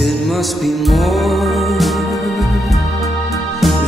It must be more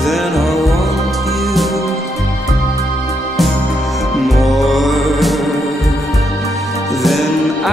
than I want you, more than I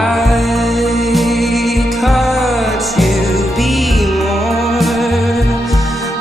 you. Be more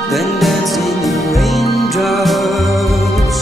than dancing in raindrops,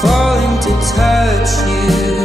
falling to touch you.